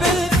been